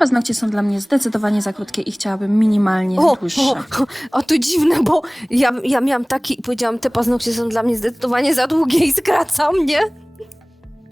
paznokcie są dla mnie zdecydowanie za krótkie i chciałabym minimalnie O, dłuższe. o, o, to dziwne, bo ja, ja miałam taki i powiedziałam, te paznokcie są dla mnie zdecydowanie za długie i skraca mnie.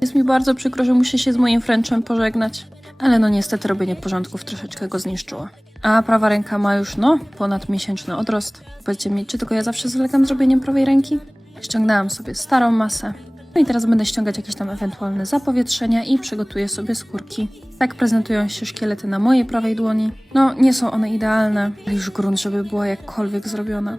Jest mi bardzo przykro, że muszę się z moim Frenchem pożegnać. Ale no niestety robienie porządków troszeczkę go zniszczyło. A prawa ręka ma już, no, ponad miesięczny odrost. Powiedzcie mi, czy tylko ja zawsze zalegam z robieniem prawej ręki? Ściągnęłam sobie starą masę. No i teraz będę ściągać jakieś tam ewentualne zapowietrzenia i przygotuję sobie skórki. Tak prezentują się szkielety na mojej prawej dłoni. No, nie są one idealne, ale już grunt, żeby była jakkolwiek zrobiona.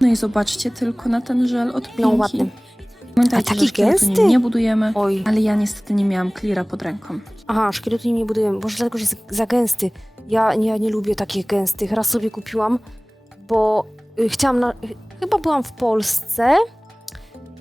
No i zobaczcie tylko na ten żel od Pinki. No, ładny. Pamiętajcie, A taki że szkieletu nie budujemy, Oj. ale ja niestety nie miałam cleara pod ręką. Aha, szkieletu nie budujemy, może dlatego, że jest za gęsty. Ja, ja nie lubię takich gęstych. Raz sobie kupiłam, bo y, chciałam na... Chyba byłam w Polsce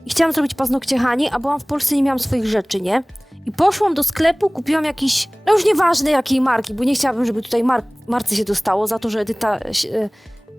i chciałam zrobić paznokcie Hani, a byłam w Polsce i nie miałam swoich rzeczy, nie? I poszłam do sklepu, kupiłam jakiś, no już nieważne jakiej marki, bo nie chciałabym, żeby tutaj mar marce się dostało za to, że Edyta, y,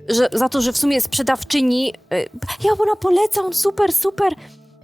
że, za to, że w sumie sprzedawczyni, y, ja ona poleca, on super, super,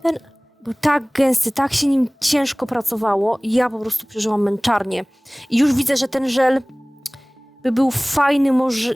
ten był tak gęsty, tak się nim ciężko pracowało i ja po prostu przeżyłam męczarnię. I już widzę, że ten żel by był fajny, może...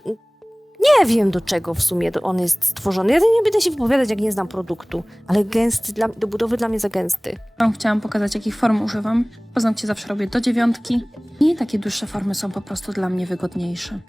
Nie wiem do czego w sumie on jest stworzony. Ja nie będę się wypowiadać, jak nie znam produktu, ale gęsty, dla, do budowy dla mnie za gęsty. Chciałam pokazać, jakich form używam. Paznokcie zawsze robię do dziewiątki i takie dłuższe formy są po prostu dla mnie wygodniejsze.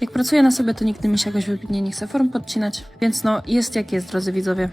Jak pracuję na sobie, to nigdy mi się jakoś wybitnie nie chce form podcinać, więc no, jest jak jest, drodzy widzowie.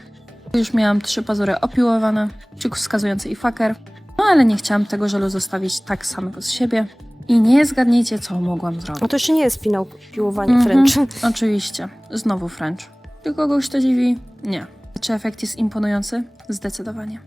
Już miałam trzy pazury opiłowane, psiuk wskazujący i faker, no ale nie chciałam tego żelu zostawić tak samego z siebie. I nie zgadnijcie, co mogłam zrobić. No to jeszcze nie jest finał piłowania Mhm, French. Oczywiście. Znowu French. Czy kogoś to dziwi? Nie. Czy efekt jest imponujący? Zdecydowanie.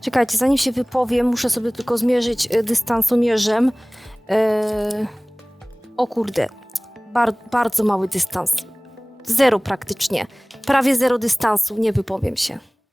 Czekajcie, zanim się wypowiem, muszę sobie tylko zmierzyć e, dystansomierzem. E, o kurde, Bar bardzo mały dystans. Zero praktycznie. Prawie zero dystansu, nie wypowiem się.